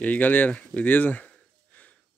E aí galera, beleza?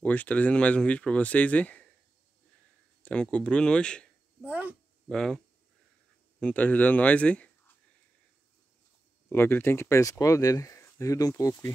Hoje trazendo mais um vídeo pra vocês aí Estamos com o Bruno hoje. Bom? Bom. Bruno tá ajudando nós aí Logo ele tem que ir pra escola dele. Ajuda um pouco aí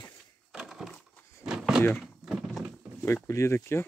Aqui ó. Foi colhido aqui ó.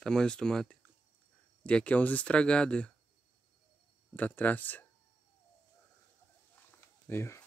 Tamanho de tomate E aqui é uns estragados Da traça. Aí ó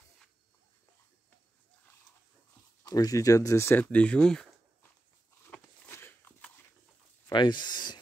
Hoje é dia 17 de junho. Faz,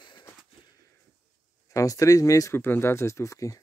faz uns três meses que fui plantado essa estufa aqui.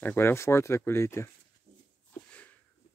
Agora é o forte da colheita.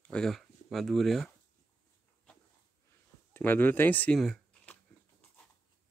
Olha, madura ó. Tem madura até em cima.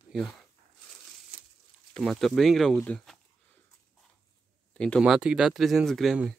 Aí, ó. Tomate bem graúda. Tem tomate que dá 300 gramas.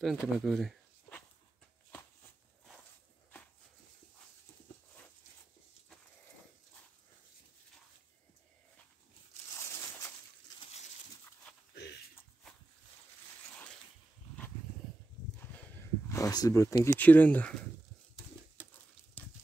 Bastante madura. Ó, esses brotos tem que ir tirando.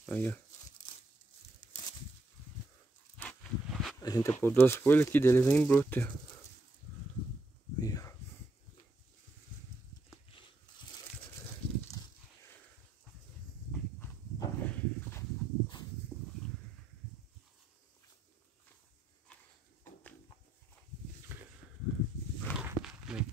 Aí, ó. A gente pôr duas folhas aqui dele vem broto.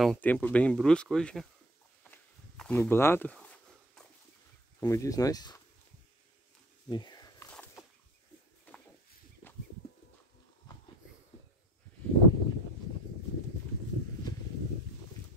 Tá um tempo bem brusco hoje, né? nublado, como diz nós. E...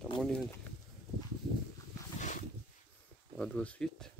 Tá molhando. Ó, duas fitas.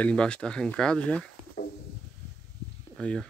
Ali embaixo tá arrancado já. Aí, ó.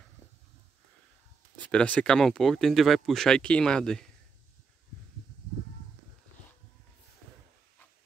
Esperar secar mais um pouco, a gente vai puxar e queimar daí.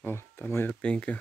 Ó, tamanho da penca.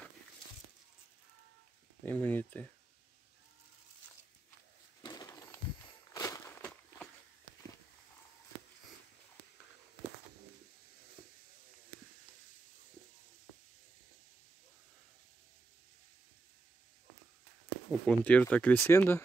Bem bonito aí. O ponteiro tá crescendo.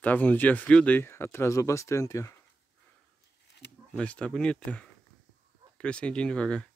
Tava uns dias frio daí, atrasou bastante, ó. Mas tá bonito, ó. Crescendinho devagar.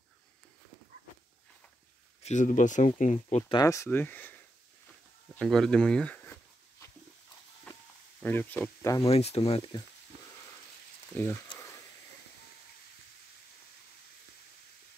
Fiz adubação com potássio daí. Agora de manhã. Olha pessoal, o tamanho desse tomate aqui, ó. Aí, ó.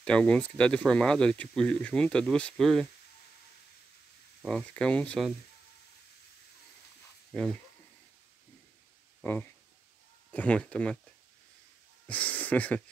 Tem alguns que dá deformado, tipo, junta duas flores. Ó, fica um só. Vendo? Ó. Tamanho do tomate.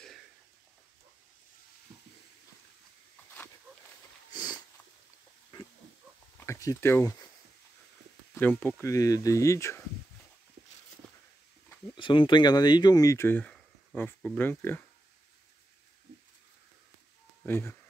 Aqui o... Tem um pouco de, de ídio. Se eu não estou enganado, é ídio ou mídio aí. Ó, ficou branco aí, ó. Aí, ó.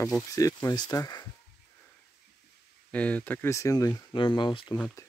Tá um pouco seco, mas tá. É, tá crescendo hein, normal os tomates.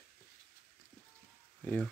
Aí, ó.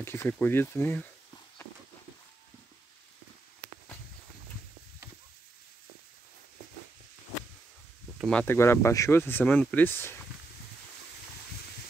Aqui foi colhido também, ó. tomate agora baixou essa semana o preço.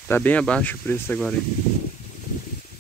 Tá bem abaixo o preço agora. Hein?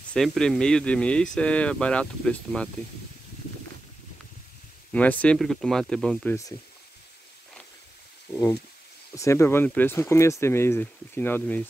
Sempre meio de mês é barato o preço do tomate. Não é sempre que o tomate é bom de preço. Hein? O, sempre é bom de preço no começo de mês e final de mês.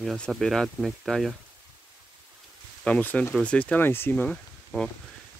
Essa beirada como é que tá ó. Tá mostrando pra vocês, tá lá em cima, né? Ó,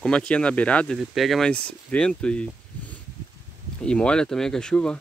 como aqui é na beirada, ele pega mais vento e e molha também com a chuva.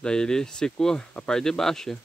Daí ele secou a parte de baixo.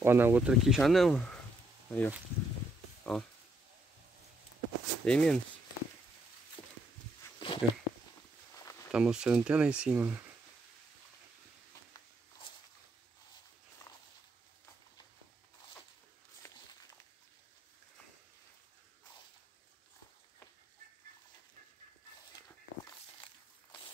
Ó, na outra aqui já não. Aí, ó. Ó. Bem menos. Ó. Tá mostrando até lá em cima.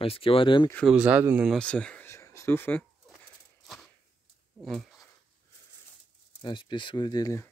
Esse aqui é o arame que foi usado na nossa estufa. Ó, a espessura dele.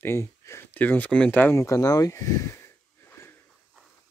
Tem, teve uns comentários no canal aí.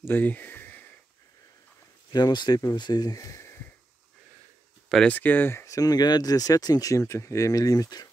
Daí já mostrei pra vocês. Hein? Parece que é, se não me engano, é 17 centímetros, é milímetro.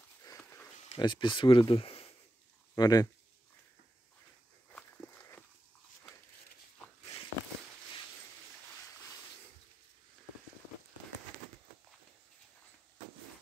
A espessura do, Agora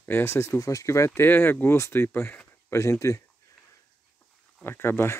essa estufa acho que vai até agosto aí pra, pra gente acabar.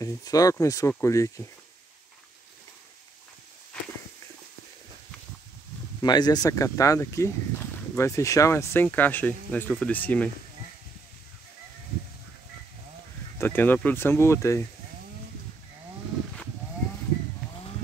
A gente só começou a colher aqui. Mas essa catada aqui vai fechar umas 100 caixas aí na estufa de cima. Aí. Tá tendo uma produção boa até aí.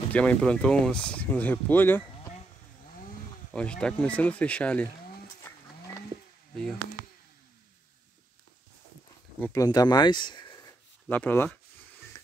Aqui a mãe plantou uns, uns repolhos. Ó, já tá começando a fechar ali. Aí, ó. Vou plantar mais lá pra lá.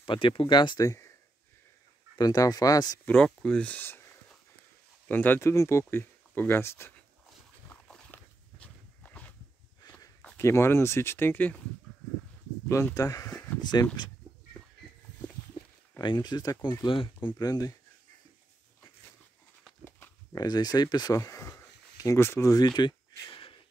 Pra ter pro gasto aí. Plantar alface, brócolis. Plantar de tudo um pouco aí pro gasto. Quem mora no sítio tem que plantar sempre. Aí não precisa estar comprando, comprando hein? Mas é isso aí, pessoal. Quem gostou do vídeo aí,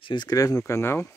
se inscreve no canal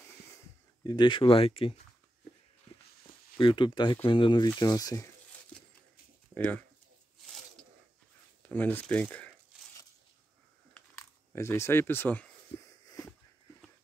e deixa o like. O YouTube tá recomendando o vídeo nosso aí. Aí, ó. Tamanho das pencas. Mas é isso aí, pessoal.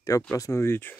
Até o próximo vídeo.